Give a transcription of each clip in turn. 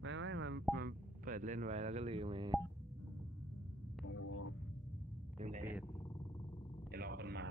ไม่ไม่มันมันเปิดเล่นไว้แล้วก็ลืมไงโอ้ลืมปิดไปรอคนมา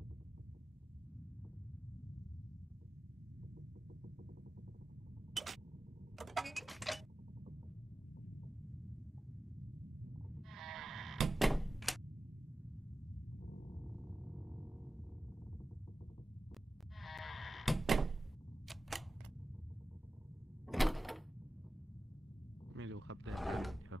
ไม่รู้ครับเดินไปครับ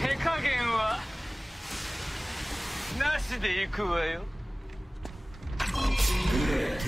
手加減はなしで行くわよゲ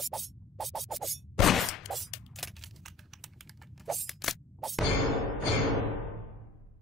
ไ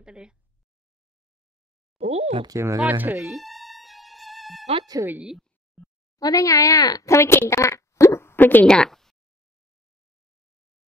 ปเลยโอ้รับเกมแล้วรก็อดได้เฉยรอดเฉยรอดได้ไงอะทำไมเก่งจังอะทำไมเก่งจังอะ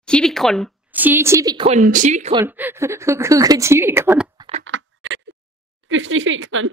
ชี้ผิดคน ชี้ชี้ผิดคนชี้ผิดคน คือคือชี้ผิดคนคือชี้ผิดคน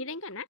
พี่เล่นก่อนนะ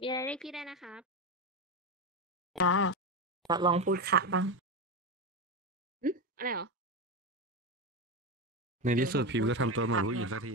มีอะไรเรียกพี่ได้นะครับจ้าเราลองพูดค่ะบ้างอืมอะไรเหรอ ในที่สุดพิมพ์ก็ทำตัวเหมือนผู้หญิงสักที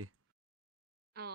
อ๋อ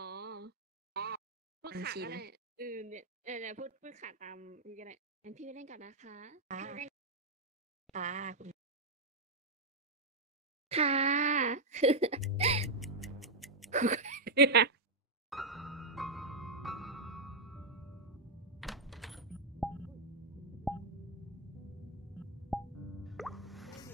พูดบัญขาดชีก็นะได้เออเนี่ยเออเดี๋ยวพูดพูดขาดตามนี่ก็ได้งั้นพี่ไปเล่นก่อนนะคะ ค่ะค่ะคุณค่ะ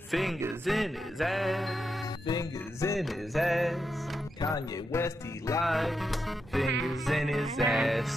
Fingers in his ass, fingers in his ass. Kanye West, he lies. Fingers in his ass.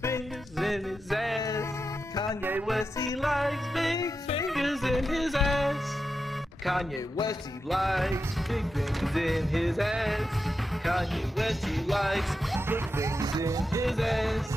Fingers in his ass. Kanye West, he likes big fingers in his ass. Kanye West, he likes big fingers in his ass. Kanye West he likes big things in his ass.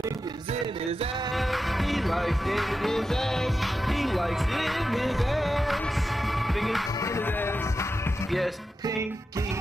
Fingers in his ass. He likes in his ass. He likes in his ass. Fingers in his ass. Yes, pinky,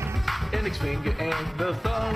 index finger and the thumb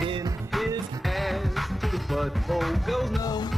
in his ass. To the butthole goes numb.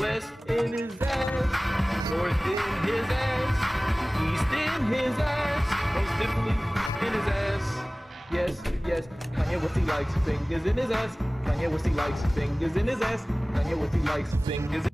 West in his ass, north in his ass, east in his ass, most definitely in his ass. Yes, yes, Kanye West he likes fingers in his ass. Kanye West he likes fingers in his ass. Kanye West he likes fingers.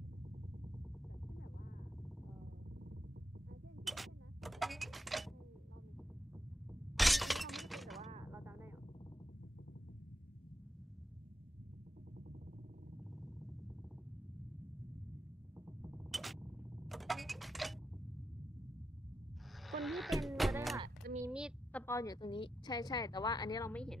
ปอนอยู่ตรงนี้ ใช่ใช่แต่ว่าอันนี้เราไม่เห็น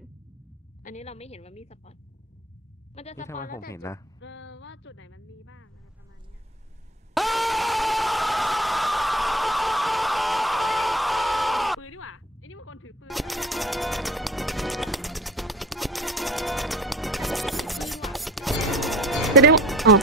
อันนี้เราไม่เห็นว่ามีดสปอนมันจะสนี่ปทำอไมนผแล้วมแต่เห็นจุดนะเออว่าจุดไหนมันมีบ้างอะไรประมาณเนี้ยปืนดีกว่าไอ้นี่มันคนถือปืนปืนว่ะจะได้อ๋อ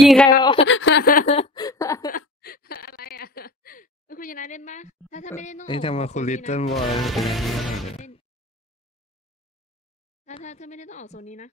ยิงใครวะอะไรอะแล้ว คุณชนะเล่นปะถ้าถ้าไม่เล่นต้องนี่ทำไมาคุณลิตเติ้ลบอยเป็นอย่างนี้เลยเล่นถ้าถ้าถ้าไม่ได้ต้องออกโซนนี้นะ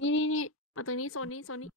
นี่นี่นี่มาตรงนี้โซนนี้โซนนี้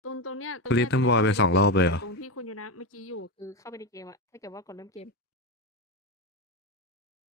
โซรงตรงเนี้ยตรงคุณลิเนี้ตเติ้ลบอยไปสองรอบเลยเหรอตรงที่คุณอยู่นะเมื่อกี้อยู่คือเข้าไปในเกมอะถ้าเกิดว่ากดเริ่มเกม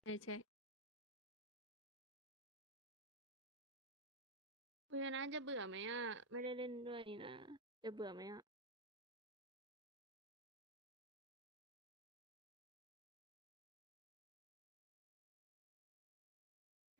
ใช่ใช่คุณอยู่นะจะเบื่อไหมอะไม่ได้เล่นด้วยนี่นะ จะเบื่อไหมอะ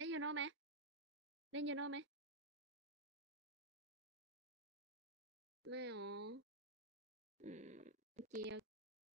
นยูโน่ไหม เล่นยูโน่ไหม ไม่หรออืมโอเคโอ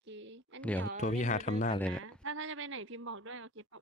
เคงั้นเดี๋ยวตัวพี่ฮาร์ททำหน้าเลยเนี่ยถ้าถ้าจะไปไหนพิมพ์บอกด้วยโอเคเปล่า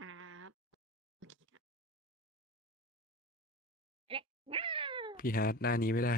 ครับโอเคครับเอ๊ะว้าวพี่ฮาร์ดหน้านี้ไม่ได้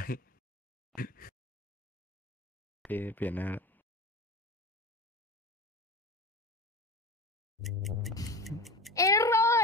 โอเคเปลี่ยนหน้าเ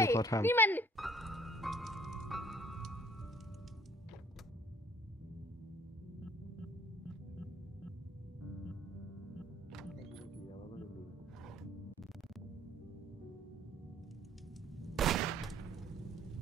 ยดูเขาทำ นี่มัน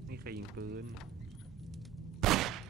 นี่ใครยิงปืน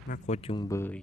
น่ากลัวจุงเบย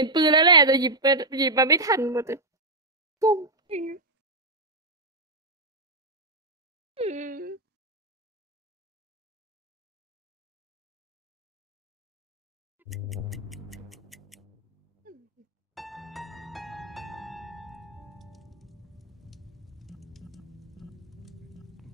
ห็นปืนแล้วแหละแต่หยิบไปหยิบมาไม่ทันหมดเลยกุ้งจริงอืม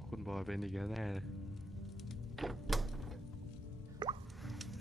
คุณบอยเป็นอีกแล้วแน่เลย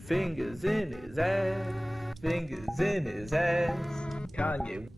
Fingers in his ass, fingers in his ass. Kanye.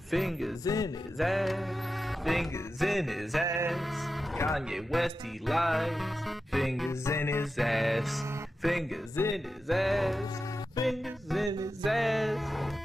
Fingers in his ass, fingers in his ass. Kanye West he likes fingers in his ass, fingers in his ass, fingers in his ass.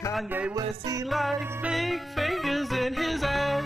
Kanye West he likes big fingers in his ass.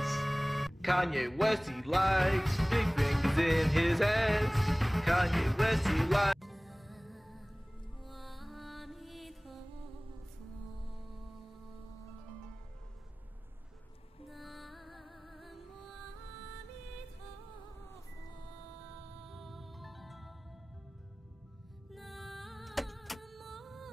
Kanye West he likes big fingers in his ass. Kanye West he likes.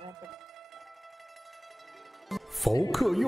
เราจะ 否克用。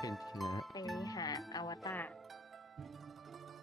เป็นจริงนะ ไปหาอวตาร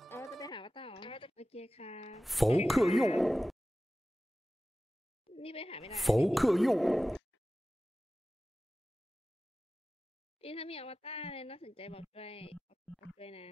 เอาจะไปหาว่าต่อโอเคค่ะ 否克用， นี่ไปหาไม่ได้ 否克用， นี่ถ้ามีอวตารอะไรน่าสนใจบอกด้วยบอกด้วยนะ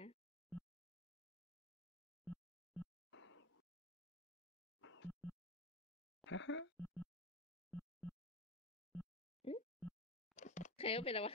ใครก็เป็นแล้ววะ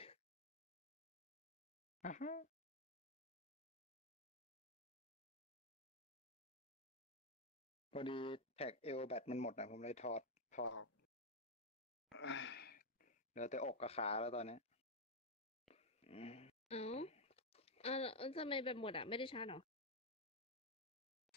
พอดีแท็กเอลแบตมันหมดอะ ผมเลยถอดถอดเหลือแต่อกกับขาแล้วตอนนี้อืมเอ้าเอ้าแล้วทำไมแบบหมดอะ ไม่ได้ชาร์จเหรอ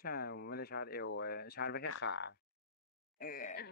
ใช่ผมไม่ได้ชาร์จเอลไว้ชาร์จไว้แค่ขา เออ เอ้า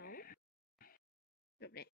จบเลย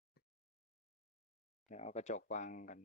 เดี๋ยวเอากระจกวางกัน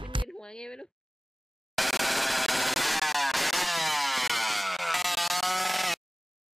เป็นเวียนหัวไงไม่รู้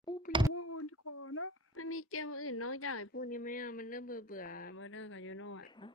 อู้ไปดูดีกว่านะมันมีเกมอื่นนอกจากไอ้พวกนี้ไหมอะมันเริ่มเบื่อเบื่อมาเดอร์กับยูโน่อะเนอะ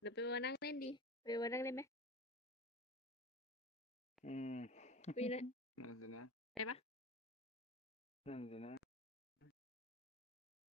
เดี๋ยวไปว่านั่งเล่นดิไปว่านั่งเล่นไหมอืมไปเลยนั่นสินะไปปะ นั่นสินะ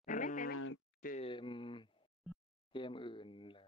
ไปไหมไปไหมอ่าเกม เกมอื่นเหรอ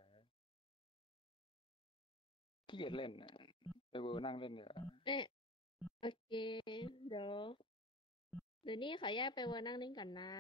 ขี้เกียจเล่นอะไปเวอร์นั่งเล่นเดี๋ยวาเอ๊ะโอเค เดี๋ยวเดี๋ยวนี้ขอแยกไปว่านั่งเล่นก่อนนะ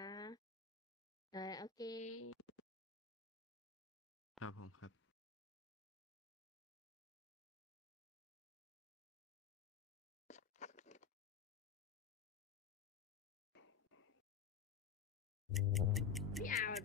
เออโอเค ครับผมครับ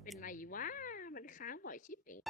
เป็นไรวะ มันค้างบ่อยชิบเอง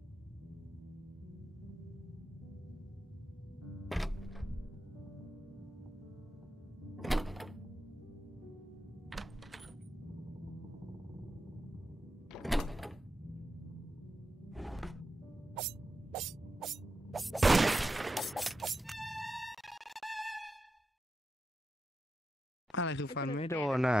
คือฟันไม่โดนอะ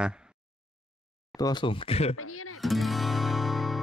ตัวสูงเกิน ไปดีก็ได้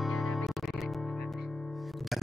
อย่านะไปดีก็ได้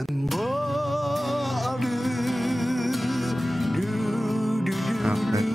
อ้าวเกิด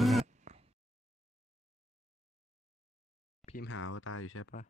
พิมพ์หาอวตารอยู่ใช่ปะ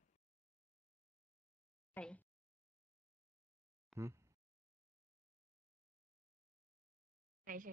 ไหนหึไหนใช่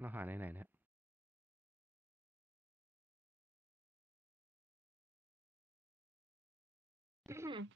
เราหาในไหนเนี่ย Mm-hmm.